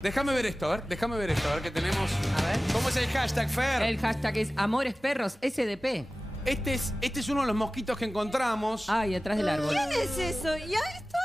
Déjame ver esto, a ver, déjame ver esto, a ver qué tenemos. A ver. ¿Cómo es el hashtag, Fer? El hashtag es Amores Perros SDP. Este, es, este es uno de los mosquitos que encontramos. Ay, atrás del árbol. ¿Quién es eso? ¿Y a esto?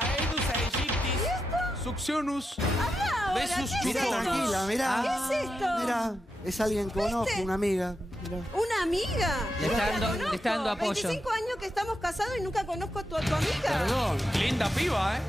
Aedus aegyptis, Succionus, ahora, Besus ¿qué es Mira, esto? tranquila, mira. ¿Qué es esto? Mira, es alguien que conozco, ¿Viste? una amiga. Mirá. ¿Una amiga? Le está dando- le está dando apoyo. 25 años que estamos casados y nunca conozco a tu, a tu amiga. Perdón. Linda piba, ¿eh?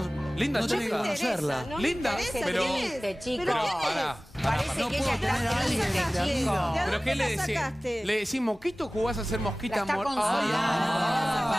No, Linda no chica. conocerla. no Linda, interesa. pero-. Este chico. ¿Pero quién Pará, es? pará, Parece pará. que puedo ella está tener a alguien de chico. ¿De ¿Pero dónde qué le decís? ¿Le decís mosquito o jugás a ser mosquita amor? Ay,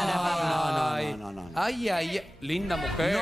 No, no, no, no, no. Ay, ay, linda mujer.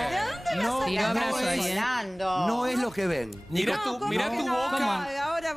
No, Tiró no abrazo es, ahí, ¿eh? No es lo que ven. Mirá No, tu, ¿cómo mirá que tu no? boca.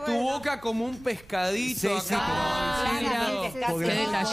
Tu boca como un pescadito Sí, acá. sí,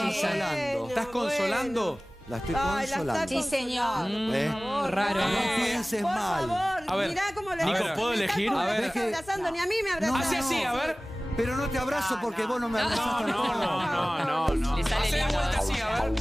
consolando. ¿Estás consolando? La estoy Ay, la está consolando. Sí, señor. consolando, ¿Eh? por favor. raro, No, ¿eh? No pienses por mal. favor, A ver, mirá cómo le Nico, ¿puedo elegir? A me ver. abrazando, ni a mí me abrazó. Hace así, a ver. Pero no te abrazo porque vos no me abrazas No, no, no, no, no. Le sale Hacé de lindo, vuelta así, a ver.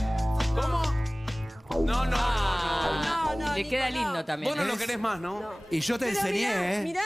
¿Cómo? No, no, no, no. No, Le Nico, queda no. lindo también. Vos no lo ¿Ves? querés más, ¿no? Y yo te Pero enseñé, mirá, ¿eh? Mirá.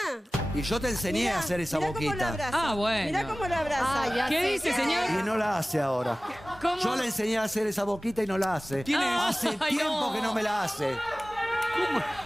Y yo te enseñé mirá, a hacer esa mirá cómo la boquita. abraza. Ah, bueno. Mirá cómo la abraza. Ah, ya ¿Qué sé dice, qué señor? Y no la hace ahora. ¿Cómo? Yo le enseñé a hacer esa boquita y no la hace. ¿Quién es? Hace Ay, tiempo no. que no me la hace.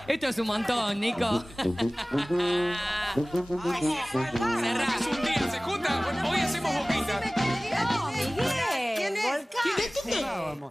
Esto es un montón, Nico. Cerrá. Es un día,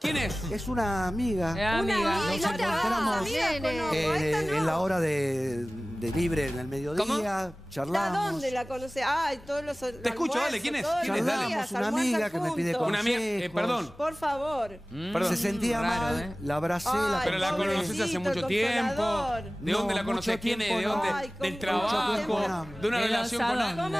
¿Quién es? Es una amiga. Eh, amiga. Una Nos no te encontramos amiga, conozco. eh, Esta no. en la hora de, de libre en el mediodía. ¿Cómo? ¿A Charlamos. dónde la conoce? Ay, todos los Te escucho, dale, ¿quién es? ¿Quién es? Dale. Charlamos una amiga que me pide Una amiga. eh, consejos. perdón. Por favor. Perdón. Se sentía raro, mal, ¿eh? la abracé, Ay, la Pero la pobrecito, conoces hace mucho tiempo. consolador. ¿De dónde No, la conoces? ¿Quién es? ¿De dónde? Ay, ¿Del trabajo? tiempo no. ¿De una ¿De relación con?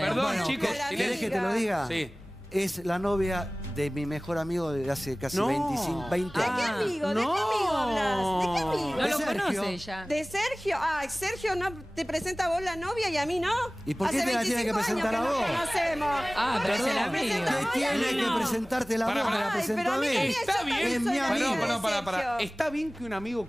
Perdón, Bueno, chicos. ¿qué- ¿quién ¿Querés que te lo diga? Sí. Es la novia de mi mejor amigo de hace casi No. 25, 20 ¿De qué años. amigo? ¿De qué no. amigo hablas? ¿De qué amigo? No De lo Sergio. conoce ella. ¿De Sergio? Ay, Sergio no te presenta a vos la novia y a mí no. ¿Y por qué Hace te la tiene que 25 presentar años a que vos? nos conocemos. Ah, pero es el ¿Por qué me amigo. presenta a ¿Qué vos y a tiene que presentarte la Pará, voz? Me pará. la Ay, presentó pero a a mí mí. también. Está yo bien. también soy la de Perdón, pará, pará. Sergio. ¿Está bien que un amigo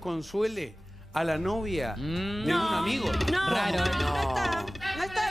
consuele a la novia de un amigo? No, Raro. no no está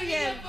bien.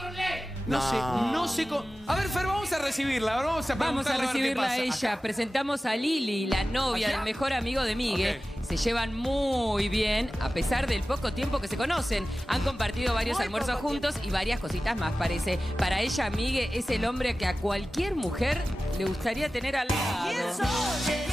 No, No. sé, no sé. con- A ver, Fer, vamos a recibirla. ahora Vamos a Vamos a preguntarle ver qué recibirla a pasa. ella. Acá. Presentamos a Lili, la novia ¿Allá? del mejor amigo de Migue. Ok. Se llevan muy bien, a pesar del poco tiempo que se conocen. Han compartido varios Muy almuerzos poco juntos y varias cositas más, parece. Para ella, Migue es el hombre que a cualquier mujer le gustaría tener al lado. ¿Quién sos?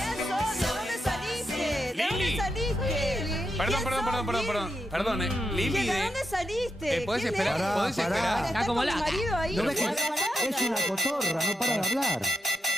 Perdón, ¿Quién perdón, perdón, perdón, perdón. Perdón, eh. Lili ¿Quién- ¿De de... dónde saliste? Eh, ¿Podés ¿Quién esperar? es? ¿Podés Pará, esperar? pará. Está como la- tu marido ahí. ¿No que Pará, es una cotorra? No para de hablar.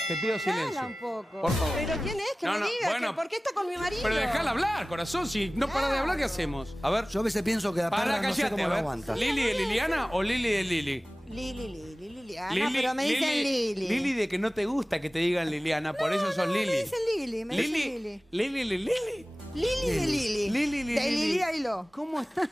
Te pido silencio. Cala un poco. Por favor. ¿Pero quién es? Que No, me no, diga. bueno. que ¿Por qué está con mi marido? Pero dejala hablar, corazón. Si no para de hablar, ¿qué hacemos? A ver. Yo a veces pienso que la Para, perra no sé callate, cómo a la ver. aguanta. ¿Lili de Liliana o Lili de Lili? Lili, Lili, Liliana, Lili, pero me dicen Lili. Lili de que no te gusta que te digan Liliana, por eso sos Lili. Me dicen Lili, me dicen Lili. Lili. Lili, Lili, Lili. De Lili. Lili, Lili. De Lili Ailó. ¿Cómo estás?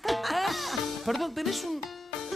Perdón, ¿tenés un,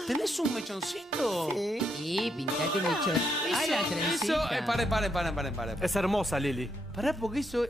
¿tenés un mechoncito? Sí. Y pintate mucho. Ay, la Eso, trencita. eh, pare, pare, pare, pare, pare. Es hermosa, Lili. Pará, porque eso,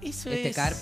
eso Este es... carp.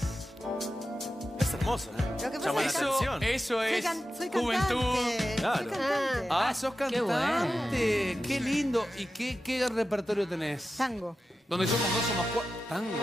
Es hermosa, ¿eh? Lo que pasa Llama la es que Eso, atención. eso soy, es can- soy juventud. cantante. Claro. Soy cantante. Ah, sos Qué cantante. bueno. Qué, lindo. ¿Y qué, qué repertorio tenés? Tango. Donde somos dos, somos cuatro. Tango.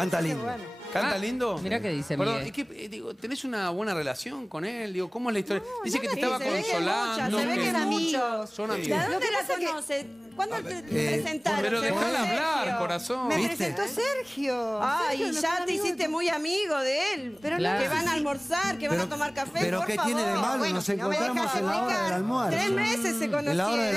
Canta lindo. ¿Canta Ah, lindo? mirá qué dice Perdón, Miguel. es que, eh, digo, ¿tenés una buena relación con él? Digo, ¿cómo es la historia? Dice no que te estaba se ve que consolando. se ve que eran amigos. Son ¿De amigos. dónde Lo que la conoces? ¿Cuándo te eh, presentaron? Pero Sergio? déjala hablar, Sergio. corazón. Me ¿Viste? presentó Sergio. Ay, Sergio, ya nuestro te amigo. hiciste muy amigo de él. Pero Claro. Que van a almorzar, que van a tomar café, pero por ¿qué favor. tiene de malo? Bueno, Nos si no me encontramos dejas en la hora del explicar. almuerzo. Tres meses se conocieron. En la hora del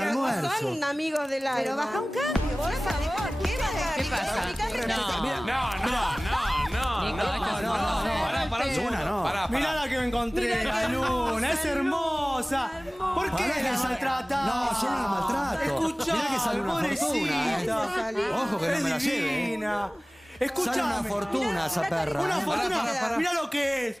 almuerzo. Son amigos del alma. Pero baja un cambio. Por favor, ¿qué va ¿Qué pasa? No. No, no, no, no, no, es no, no, no. Pará, pará un segundo. Una no. Pará, pará. Mirá la que me encontré, Mirá la luna, es hermosa. ¿Por qué Pará la maltratás? No, yo no la maltrato. Escuchá, Mirá que sale una fortuna, ¿eh? pobrecita. Ojo que no Es me la lleve. ¿eh? divina. Sale Escuchame. una fortuna esa perra. Una ¿eh? fortuna. pará, pará. Mirá lo que es.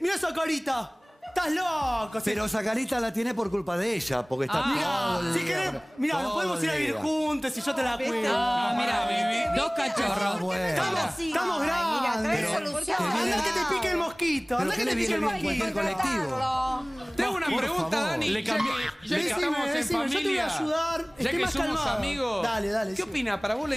Mirá esa carita. Estás loco. Pero esa carita la tiene por culpa de ella, porque está Ah. todo el Si día querés, con- mira, nos todo podemos el ir a vivir día. juntos y yo te la cuido. Ah, mira, dos Ah, cachorros. bueno. Estamos, estamos Mira, grandes. solución. Anda que te pique el mosquito. ¿Pero Anda que te pique el bien cualquier mosquito. colectivo? Tengo una por pregunta, favor. Dani. Le ya cambié- que, ya que Decime, estamos en decime, yo te voy familia. a ayudar. Ya que más somos calmado. amigos. Dale, dale, ¿Qué sí. opina? ¿Para vos le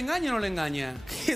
engaña o no le engaña?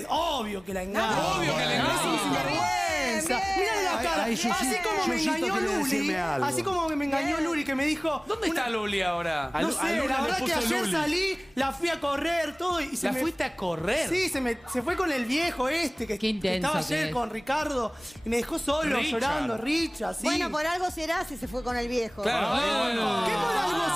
Obvio que la engaña. Obvio que la Es engaña. un sinvergüenza. Mírale la Ay, cara. ay, Yuyi- así como me Yuyito engañó quiere Luli. decirme algo. Así como me engañó Luli que me dijo. ¿Dónde está Luli ahora? No sé, la verdad que ayer salí, la fui a correr, todo y se ¿La me... fuiste a correr? Sí, se, me, se fue con el viejo este que, Qué intenso que estaba que ayer es. con Ricardo y me dejó solo Richard. llorando, Richa, sí. Bueno, por algo será si se fue con el viejo. Claro, eh, bueno. ¿Qué por algo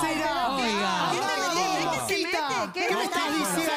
será? Oiga. ¿Qué ¿Qué te metes? ¿Qué? ¿Qué ¿Qué me estás diciendo?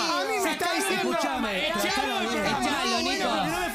A mí me está diciendo... Escúchame, Echalo, Echalo, Nico. No me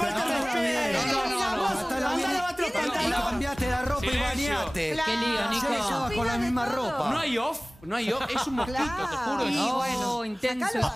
pantalón. cambiaste la ropa y Silencio. bañaste. Qué lío, Nico. estabas con la misma ropa. No hay off, no hay off. Es un mosquito, te juro. No, intenso. Sacalo.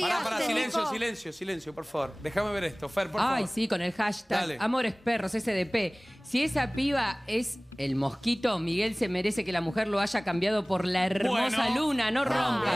Pará, pará, silencio, silencio, silencio, por favor. Déjame ver esto, Fer, por favor. Ay, sí, con el hashtag Dale. Amores Perros, SDP. Si esa piba es el mosquito, Miguel se merece que la mujer lo haya cambiado por la hermosa Bueno. luna, no ronca.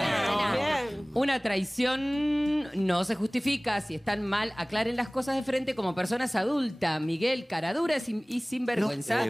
Bien. Una traición no se justifica. Si están mal, aclaren las cosas de frente como personas adultas. Miguel, caradura sin- y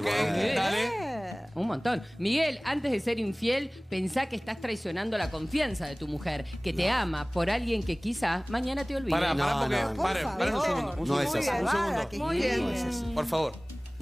¿Qué? dale. Un montón. Miguel, antes de ser infiel, pensá que estás traicionando la confianza de tu mujer, que te ama por alguien que quizá mañana te olvide. Pará, pará, No, porque. no, no. paren, Por paren un favor. segundo. Un No es segundo. así. Un segundo. que Muy bien. Por favor.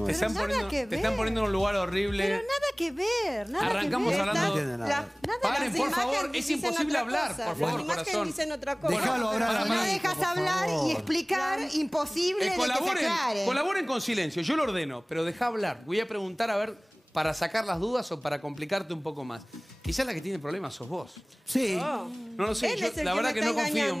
Te, están nada poniendo, que te están ver. poniendo en un lugar horrible. Pero nada que ver, nada Arrancamos que ver. hablando- No nada. La- Paren, las por favor, es imposible hablar, cosa. por favor, Las corazón. dicen otra cosa. Déjalo hablar para. No dejas hablar y explicar, imposible Eh, de que se colaboren, aclare. colaboren con silencio. Yo lo ordeno, pero deja hablar. Voy a preguntar a ver para sacar las dudas o para complicarte un poco más. Quizás la que tiene problemas sos vos. Sí. No lo sé, yo la verdad que no confío en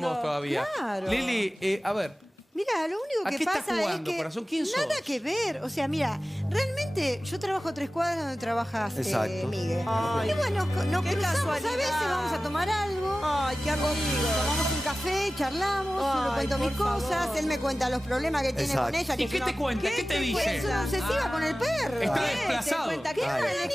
vos todavía. Claro. Lili, eh, a ver, Mira, lo único ¿A que qué estás pasa jugando, es que corazón? ¿Quién nada sos? que ver. O sea, mira, realmente yo trabajo a tres cuadras donde trabajas, eh, Exacto. Miguel. Ay, y bueno, nos qué cruzamos a casualidad. veces, vamos a tomar algo. Ay, qué amigo. Tomamos un café, charlamos, yo le Ay, cuento mis cosas, favor. él me cuenta los problemas que tiene Exacto. con ella. Que ¿y qué te cuenta? ¿Qué te dice? Es obsesiva con el perro. Está ¿Qué? desplazado. ¿Te cuenta? ¿Qué Ay. más le Ni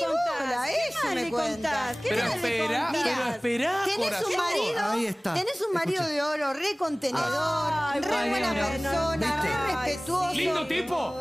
contás? bola, ¿Qué más me contás? ¿Qué Pero espera, contás? pero espera, Tenés un marido, Ahí está. tenés un marido Escucha. de oro, re contenedor, Ay, re bueno, buena bueno. persona, ¿Viste? re respetuoso. ¿Lindo tipo?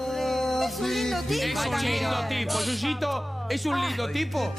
Es un lindo tipo. Es un lindo tipo. Yuyito, ¿es un lindo tipo?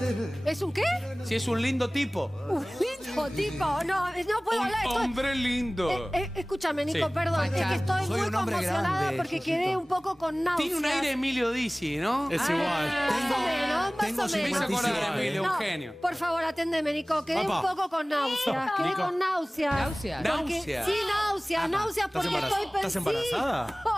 ¿Es un qué? Si es un lindo tipo. Un lindo tipo. No, no puedo Un hablar. Estoy... hombre lindo. Eh, eh, escúchame, Nico, Sí. perdón. Es que estoy Soy muy un conmocionada grande, porque quedé un poco con náuseas. Tiene un aire Emilio Dizzi, ¿no? Es igual. Más o menos, más tengo o Me hizo menos. acordar a 55. Emilio, No, Eugenio. por favor, atendeme, Nico. Quedé Papá. un poco con náuseas. Quedé Nico. con náuseas. ¿Náuseas? Porque- ¿Náuseas? Sí, náuseas, náuseas ¿Estás porque estoy ¿Estás pensando. embarazada?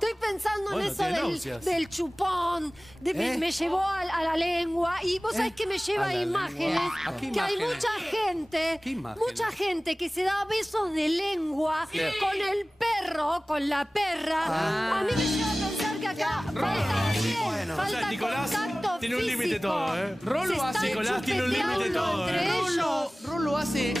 estoy pensando Bueno, en eso tiene del, náuseas. del chupón. de- me, ¿Eh? me llevó a, a la lengua. Y vos sabés que me lleva A a la imágenes. ¿A qué Que hay imágenes? mucha gente. ¿Qué imágenes? Mucha gente que se da besos de lengua con el perro, con la perra. Ah. A mí me lleva a pensar que acá falta alguien, falta O sea, Nicolás contacto tiene un límite físico. todo, ¿eh? Rolo Se hace- están Nicolás tiene un límite chupeteando todo, entre ¿eh? ellos. Rolo, Rolo hace. esto-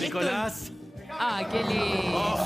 Nicolás. Ah, qué lindo.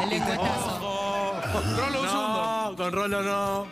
El lengüetazo. Rolo, un segundo. No, con Rolo no.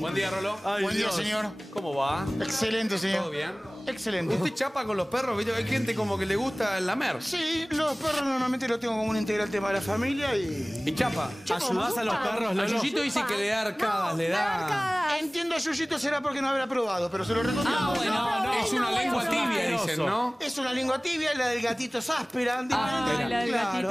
Buen día, Rolo. Ay, Buen día, Dios. señor. ¿Cómo va? Excelente, ¿Todo señor. bien? Excelente. ¿Usted chapa con los perros? ¿Viste? Hay gente como que le gusta el lamer. Sí, los perros normalmente los tengo como un integral tema de la familia y... Y chapa. ¿Ayudás a los perros, Lolo? Yuyito dice que le da arcadas, le da. Arcadas. Entiendo a Yuyito será porque no habrá probado, pero se lo recomiendo. Ah, bueno, no, es una no, lengua tibia, no. dicen, ¿no? Es una lengua tibia, la del gatito es áspera. Ah, diferente. la del Claro. gatito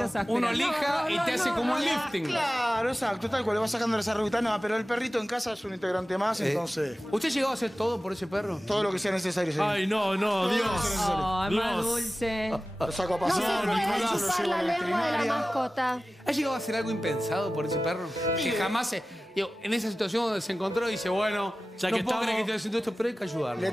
es áspera. Uno lija y te hace como un lifting. Claro, exacto, tal cual, le va sacando ruta. No, pero el perrito en casa es un integrante más, entonces... ¿Usted llegó a hacer todo por ese perro? Todo lo que sea necesario, señor. Ay, no, no, Dios. Oh, más dulce. Lo saco a No se pasear, Nicolás, lo chupar llevo la lengua de mascota. ¿Ha llegado a hacer algo impensado por ese perro? Que jamás se. Digo, en esa situación donde se encontró dice, bueno, Ya no que puedo creer que estamos- estoy haciendo esto, pero hay que ayudarlo. Le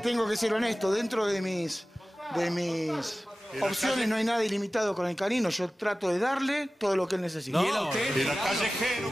tengo que ser honesto, dentro de mis... de mis... opciones, no hay nada ilimitado con el canino. Yo trato de darle todo lo que él necesita. ¿Y él a usted? Era callejero,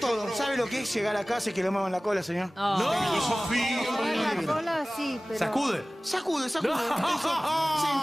Todo. ¿Sabe lo que es llegar a casa y que le muevan la cola, señor? La cola sí, pero... Sacude. Sacude, sacude. Eso,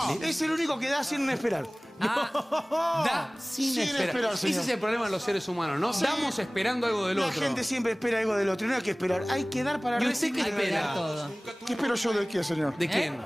sí, es el único que da sin esperar. Da sin, Sin esperar. esperar, señor. Ese es el problema de los seres humanos, ¿no? Damos esperando algo del La otro. gente siempre espera algo del otro. y No hay que esperar. Hay que dar para ¿Y usted recibir. qué espera? Todo. ¿Qué espero yo de qué, señor? ¿De quién?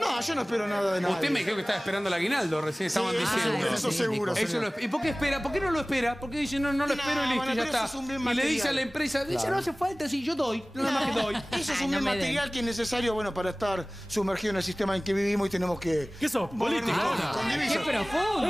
No, yo no espero nada de nada. Usted me dijo que estaba esperando el aguinaldo, recién estaban diciendo. Eso seguro, Eso señor. lo- ¿Y por qué espera? ¿Por qué no lo espera? Porque dice, no, no lo No, espero y listo, bueno, ya pero eso está. es un bien y le dice a la empresa, dice, no hace falta, sí, yo doy, nada más que doy. Eso es Ay, un no bien me den. material que es necesario, bueno, para estar sumergido en el sistema en que vivimos y tenemos que... ¿Qué sos? ¿Político? movernos con ¡Qué divisas. profundo!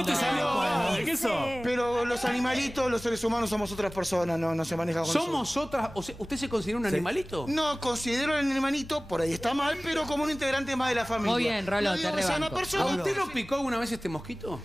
¿De qué sos? Pero los animalitos, los seres humanos somos otras personas, no, no se manejan con. Somos otras, o sea, ¿usted se considera un animalito? No considero al animalito, por ahí está mal, pero como un integrante más de la familia. Muy bien, Rolo, No te una rebanco. persona. ¿A usted lo picó alguna vez este mosquito?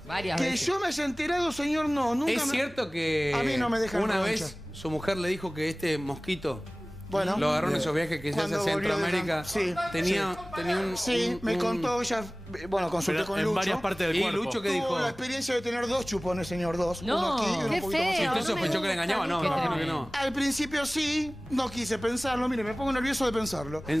Varias Que veces. yo me haya enterado, señor, no, nunca ¿Es me- cierto que A mí no me dejan una vez su mujer le dijo que este mosquito Bueno. lo agarró en esos viajes que se hace a Cuando volvió de Centroamérica? la- Sí, tenía, tenía un... Sí, un- me un- contó ella, eh, bueno, consulté Pero con en Lucho. varias partes del ¿Y cuerpo. Lucho qué Tuvo dijo? la experiencia de tener dos chupones, señor, dos. No, uno aquí y uno qué un poquito más feo. atrás. ¿Usted sospechó que le engañaba? No, me ¿Qué imagino que no. Al principio sí, no quise pensarlo, mire, me pongo nervioso de pensarlo. ¿En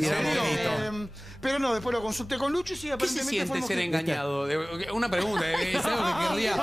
serio? Eh, pero no, después lo consulté con Lucho y sí, ¿Qué se aparentemente siente ser mosquito. engañado? De- Una pregunta, ¿es algo que querría?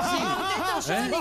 ¿Eh?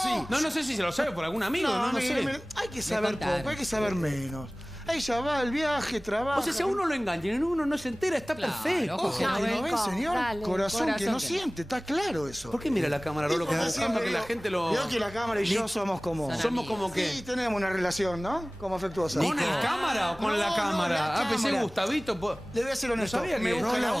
No, no sé si se lo sabe por algún amigo, no, No, no mire, sé. mire, hay que saber poco, hay que saber menos. Ella va al viaje, trabaja. O sea, si a uno lo engañan y uno no se entera, está Claro, perfecto. ojo no ven. señor. Dale, corazón, corazón que no que no. siente, está claro eso. ¿Por qué mira la cámara, Rolo, como buscando que la gente lo... Veo que la cámara y yo somos como... Son Somos como que... Sí, tenemos una relación, ¿no? Como afectuosa. ¿Con el cámara o con No, la no, cámara? la ah, pensé cámara. Gustavito. po- Le voy a ser honesto. sabía me que- busca la Rolo.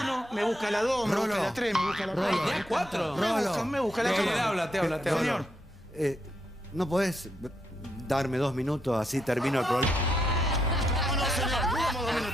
1, me busca la 2, me busca Rolo. la 3, me busca la 4. ¿Ya cuatro? Me Rolo. busca, me busca la Te cámara. habla, te habla, te habla. Señor. Eh, ¿No podés darme dos minutos así termino el problema?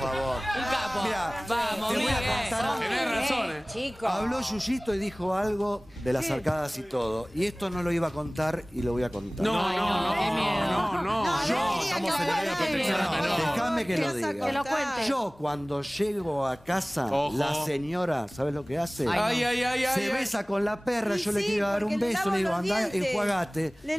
Un capo. Mira, Vamos, te voy a Miguel. contar Tenés razón, eh. Chicos. Habló Yuyito y dijo algo de las arcadas y todo. Y esto no lo iba a contar y lo voy a contar. No, no, no, no, no. No, Yo, no, estamos en la ley de cuente. protección al menor. Déjame que lo ¿Qué vas a diga. Que lo cuente. Yo cuando llego a casa, Ojo. la señora, ¿sabes lo que hace? Ay, ay, ay, ay. se ay. besa con la perra, Y yo le sí, quiero dar un le beso, lavo le digo, los andá, dientes. enjuagate. Le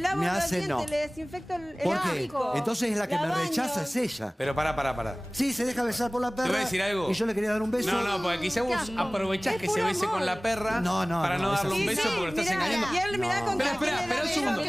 lavo Me los hace dientes, no. le desinfecto el, el ¿Por qué? Entonces la que me baño. rechaza es ella. Pero pará, pará, pará. Sí, se deja besar por la perra. voy a decir algo. Y yo le quería dar un beso. No, no, porque quizá vos asco. aprovechás Es que se puro bese amor. con la perra No, no, para no, darle un beso porque lo estás mirá, engañando. Y él, mirá con Espera, espera, espera un segundo.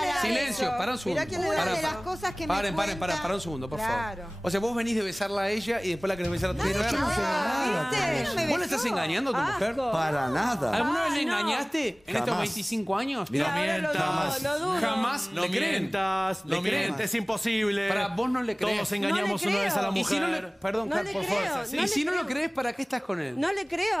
Silencio, para un segundo. Mirá quién le da de las cosas que me Paren, paren, cuenta. para, para un segundo, por Claro. favor. O sea, vos venís de besarla a ella y después la querés besar a tu mujer. yo no sé nada. ¿Viste? Me ¿Vos le estás engañando a tu mujer? Para nada. ¿Alguna vez le engañaste en estos Jamás. 25 años? Mira, lo mientas. dudo, lo dudo. Jamás No le creen. mientas, Le no creen. mientas, es imposible. Para vos no le crees. Todos No engañamos le una vez a la creo. Y si no le, mujer. perdón, No Car, le por creo, favor. no y le si no lo creo. crees, ¿para qué estás con él? No le creo,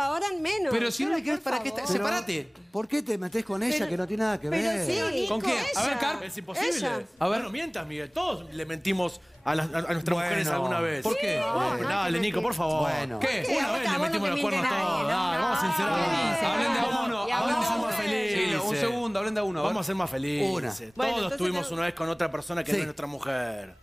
ahora menos. Pero si no le crees, ¿para qué estás? Pero, Separate. ¿Por qué te metes con ella Pero- que no tiene nada que pero ver? sí, ¿Con quién? A ver. Car. Es imposible. Ella. A ver. No mientas, Miguel. Todos le mentimos a, las- a- a nuestras Bueno. mujeres alguna vez. ¿Por qué? Eh, dale, Nico, por favor. Bueno. ¿Qué? Una vez le metimos los cuernos todos. Dale, vamos a. Hablen de a uno. Vamos a de ser a más uno. felices. Sí, un segundo, hablen de a uno. Vamos a ser más felices. Una. Bueno, Todos te- una vez con otra persona que Sí. no es nuestra mujer.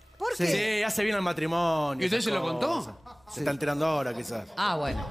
¿Por Sí. qué? Sí, hace bien al matrimonio. ¿Y usted se lo contó? Se está enterando ahora, quizás. Ah, bueno.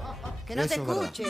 Que no te escuche.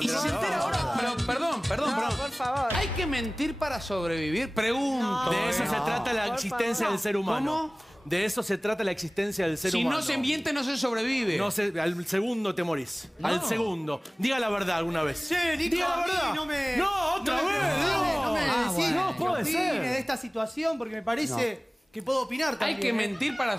Y si se entera ahora. Pero, perdón, perdón, perdón. por favor. ¿Hay que mentir para sobrevivir? Pregunto. De eso eh. se trata la existencia del ser humano. ¿Cómo? De eso se trata la existencia del ser Si humano. no se miente, no se sobrevive. No se- al segundo te morís. Al segundo. Diga la verdad alguna vez. Che, Nico, Diga la verdad. no me... No, otra no me vez, no. No me Ah, decís bueno. puede ser. de esta situación porque me parece que puedo opinar también. ¿Hay que ¿eh? mentir para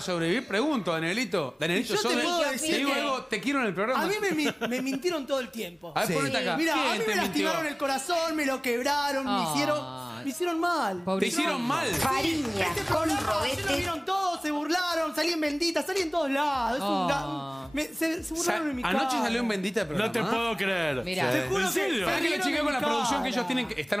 sobrevivir? Pregunto, Danielito. Danielito, Yo te de- puedo decir te digo que- algo, te quiero en el programa. A mí me, me mintieron todo el tiempo. A ver, Sí. ponete acá. Mira, ¿Quién a mí me mintió? lastimaron el corazón, me lo quebraron, me Ay. hicieron, me hicieron mal. Te hicieron mal. Fariña, Este con programa, lo vieron todos, se burlaron, salí en bendita, salí en todos lados. Es un Oh. ga- me- se, se Sa- burlaron en mi Anoche cara. salió un bendita programa. No te puedo creer. Mira. Te juro ¿En que- serio? ¿Sabes que en con la producción que ellos tienen que, están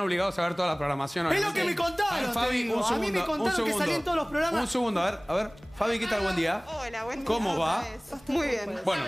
obligados a ver toda la programación? Es lo que me contaron, A ver, te Fabi, digo. un A mí me segundo, un contaron que segundo. en todos los programas. Un segundo, a ver, a ver. Fabi, ¿qué tal? Buen día. Hola, buen día. ¿Cómo otra va? vez. Muy bien. Bueno,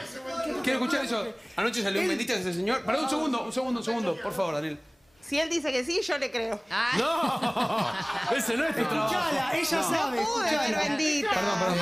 quiero escuchar eso. Anoche salió un bendita ese señor. Perdón, un segundo, un segundo, un segundo. Por favor, Daniel. Si él dice que sí, yo le creo. Ah, No, ese no es tu trabajo. Escuchala, ella sabe. Pude, escuchala. pero bendita. Perdón, perdón,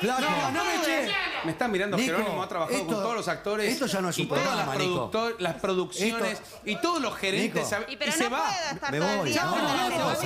perdón. No, no me eché. Me están mirando Nico, Jerónimo, ha trabajado esto- con todos los actores. esto ya no es un y todas las, Nico. las producciones Esto- y todos los gerentes. Nico. ¿sabe? Y pero se no va. estar Me voy, no, no, no, no, y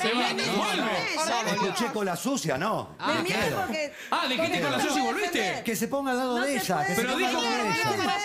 se va. No escuché con la sucia, no. Quedo. porque... Ah, dijiste con la Susi y volviste. Que se ponga al lado No de se ella. Pero dijo.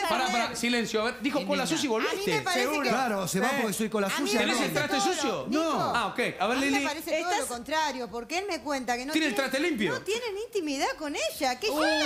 Pará, pará, silencio. A ver, dijo con la Susi y A mí me volviste. parece que... Claro, se va porque soy con la sucia. ¿Tenés no. el parece traste todo sucio? Nico, Ah, ok. A ver, A mí Lili. me parece todo lo contrario, porque él me cuenta que no ¿Tiene el traste limpio? No tienen intimidad con ella. ¿Qué A ver,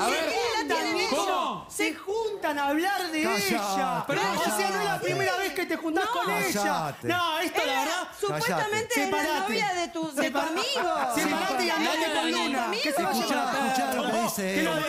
a ver. ¿Cómo? Se juntan a hablar de Callate, ella. Pero o sea, no es la primera vez que te juntás con ella. Callate. No, esto la verdad. Supuestamente es la novia de tu, de tu amigo. Separate y andate con Luna. Que se vaya Escuchá, la lo que dice él. no voy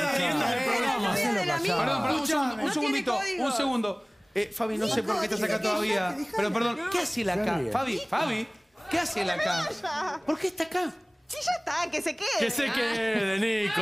a la perdón, un segundito, un segundo. Eh, Fabi, no sé por qué estás acá todavía. Pero perdón, ¿qué hace él acá? Fabi, Fabi, ¿qué hace él acá? ¿Por qué está acá? Sí, ya está, que se quede. Que se quede, Nico.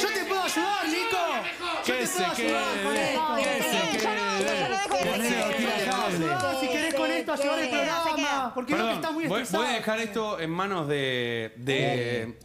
Yo te puedo ayudar, Nico. Yo Que te se puedo ayudar con quede. Que se quede. Ah, Si querés con esto ayudar el programa. Porque veo que estás muy estresado. voy a dejar esto en manos de, de,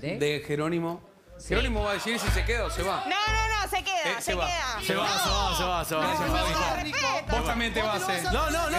¿De? Jerónimo. Jerónimo va a decir si se queda o se va. No, no, no, se queda, Eh, se, se va. queda. Se va, se va, se va, se va. Vos también te vas, eh. No, no, no.